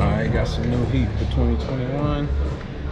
I got some new heat for 2021.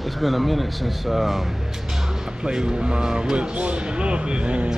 It's been a minute since um, I played with my whips. And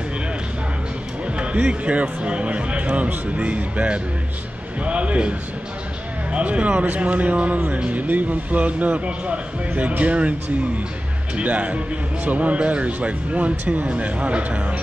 be careful when it comes to these batteries. Because you spend all this money on them and you leave them plugged up, they're guaranteed to die. So one battery is like 110 at HobbyTown.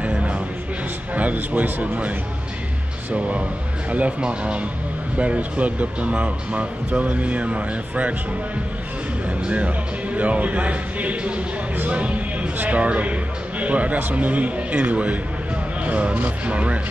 And um, I just wasted money. So um, I left my um, batteries plugged up in my, my felony and my infraction. And they're, they're all dead. So start over. But I got some new heat anyway. Uh, enough for my rent.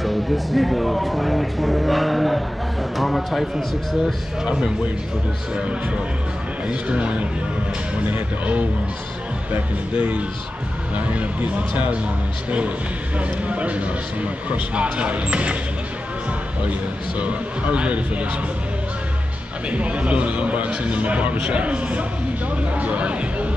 So this is the 2021 Arrma Typhon 6S. I've been waiting for this uh, truck. I used to uh, when they had the old ones back in the days. And I getting Talion instead. You know, somebody crushed my Talion. Oh yeah, so I was ready for this one. I'm doing an unboxing in my barbershop. Yeah,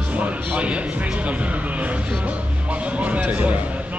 smart. So, I'm gonna take it out.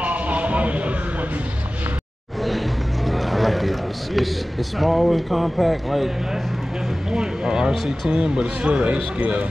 I like it. It's, it's, it's small and compact like a RC10, but it's still an H scale.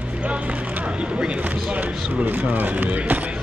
See what it comes with.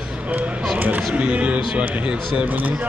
It's got a speed here so I can hit 70. Let's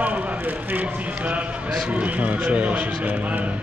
see what kind of trash is got in there.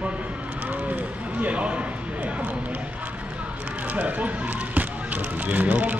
I can get it open.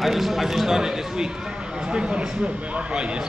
I just I just started this week. Oh yes,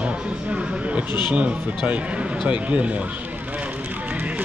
Oh, extra shim for tight tight gear mesh.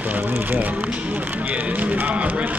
So I need that.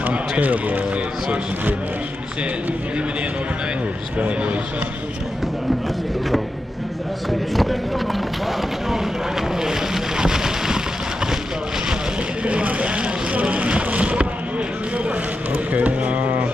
I'm terrible at certain in overnight. Oh, just bad ways. Go. Okay, uh,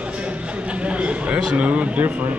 that's new, different.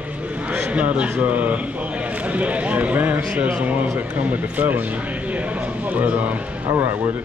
It's not as uh, advanced as the ones that come with the felony, but um, I ride with it.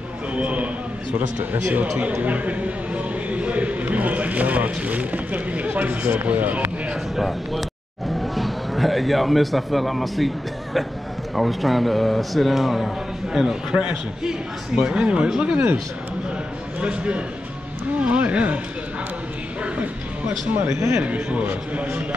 So that's the SLT3. Yeah, I rocks with it. Let's get this bad boy out. Bye. Y'all missed, I fell out my seat. I was trying to uh, sit down and end up crashing. But anyway, look at this. Oh, that. Like, like somebody had it before.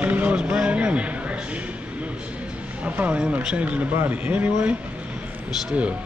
Even though it's brand new. I'll probably end up changing the body anyway. But still.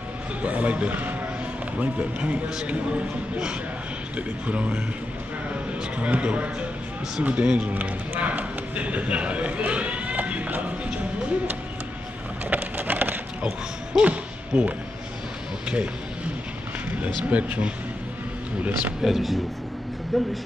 But I like the I like that paint scheme that they put on. It's kind of dope. Let's see what the engine is. Oh, whew, boy. Okay. That Spektrum. Oh, that's that's beautiful. That is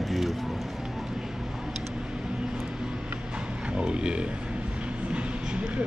beautiful. Oh yeah. So,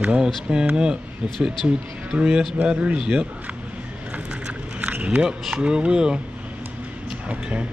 will I expand up to fit two 3S batteries? Yep. Yep, sure will. Okay.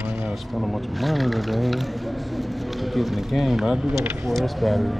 I ain't gotta spend a bunch of money today to get in the game, but I do got a 4S battery.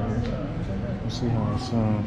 Let's see how it's um.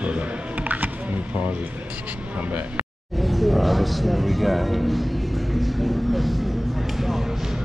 Hold up. Let me pause it. Come back. Let's see what we got.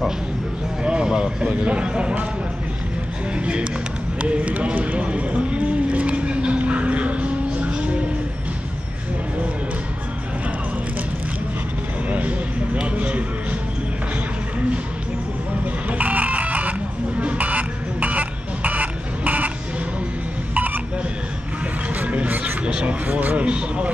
Oh, I'm about to plug it in.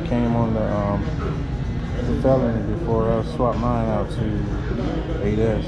that came on the um, the felony before I swapped mine out to 8S.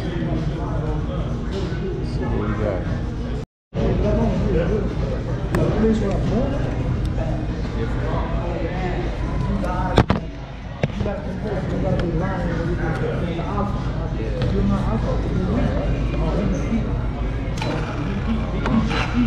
Let's see what we got.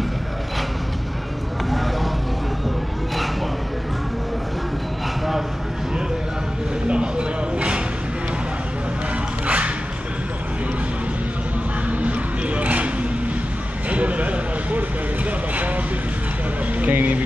Yeah.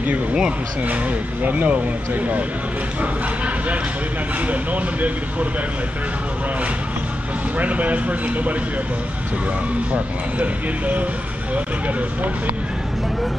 Give it 1% on here because I know it want to take off. Exactly, but they're not gonna do that. Knowing them, they'll get a quarterback in like third, fourth round. Random ass person nobody care about. Take it out of the parking lot. Instead of getting uh, well, I think got a 14, something like that.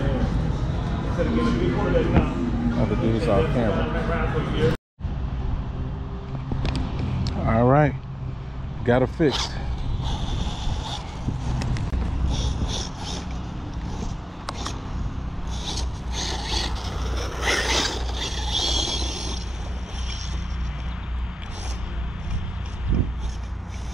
Instead of getting a good quarterback now. I have to do this off camera. That round for a year. All right, got it fixed.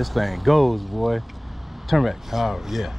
This thing goes, boy. Turn back. Oh, yeah.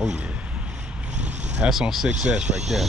Oh, yeah. That's on 6S right there.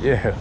Yeah.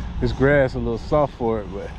this grass a little soft for it, but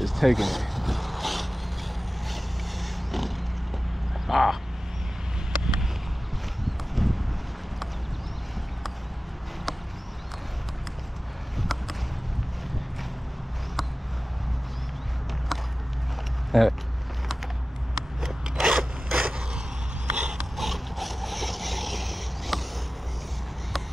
it's taking it. Ah. Uh,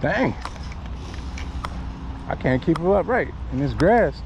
Dang. I can't keep it up right in this grass.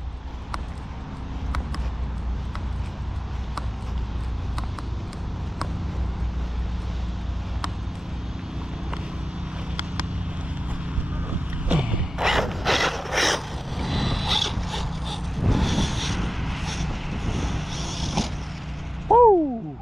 Woo!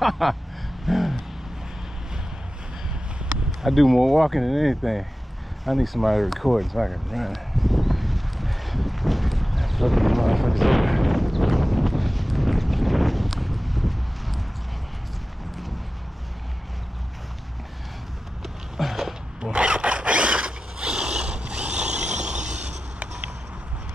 I do more walking than anything. I need somebody to record so I can run.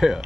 Yeah.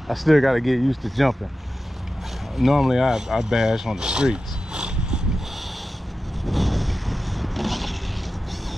I still got to get used to jumping. Normally I, I bash on the streets.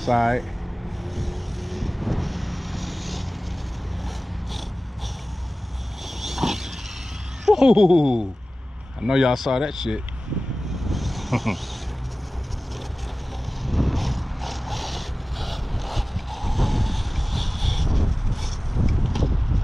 Side. Whoa! I know y'all saw that shit.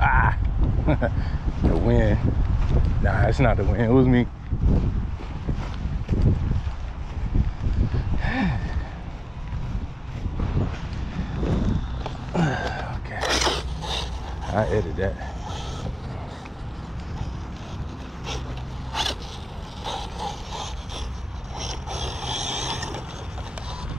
ah! the wind. Nah, it's not the wind. It was me. okay. I edit that.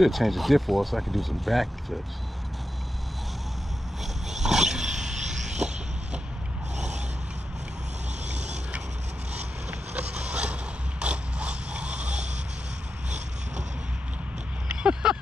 Should change the diff oil so I can do some back flips.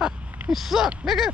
you suck, nigga.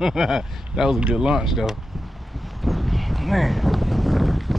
that was a good launch though. Man.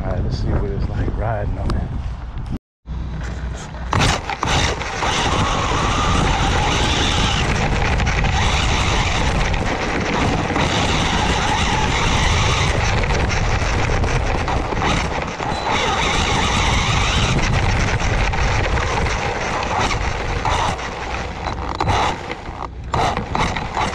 All right, let's see what it's like riding on it.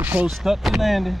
The GoPro stuck to landing.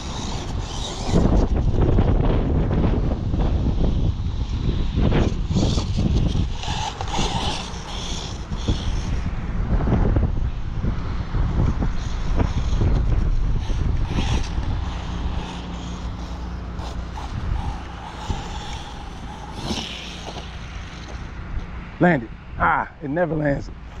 Landed. Ah, it never lands.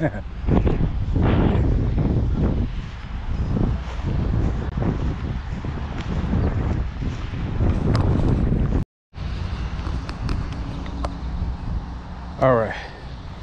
All right,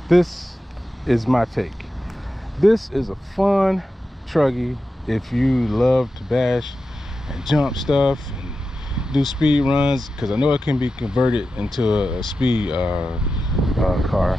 this is my take. This is a fun truggy if you love to bash and jump stuff do speed runs because I know it can be converted into a, a speed uh, uh, car.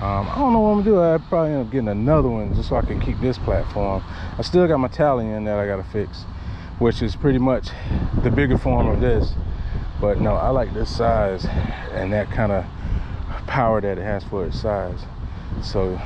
Um, I don't know what I'm gonna do. I probably end up getting another one just so I can keep this platform. I still got my Talion that I gotta fix, which is pretty much the bigger form of this. But no, I like this size and that kind of power that it has for its size. So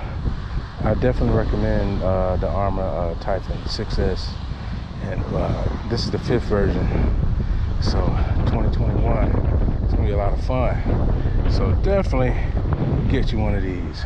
I definitely recommend uh, the Arrma uh, Typhon 6S. And uh, this is the fifth version. So 2021, it's gonna be a lot of fun. So definitely get you one of these.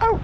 Oh.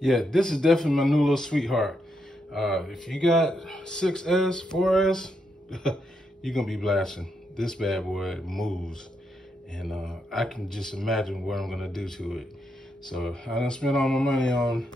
Yeah, this is definitely my new little sweetheart. Uh, if you got 6S, 4S, you're gonna be blasting. This bad boy moves. And uh, I can just imagine what I'm gonna do to it. So I done spent all my money on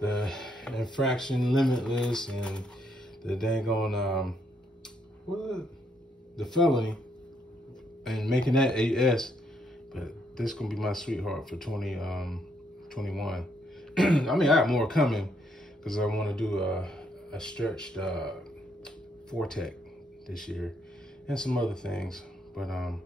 the infraction limitless and the dang on um what it? the felony and making that 8S. But this gonna be my sweetheart for 20 um 21. I mean I got more coming because I want to do a, a stretched uh Fortec this year and some other things. But um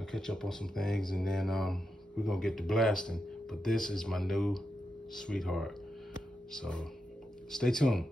I'll catch up on some things and then um we're gonna get to blasting. But this is my new sweetheart. So stay tuned.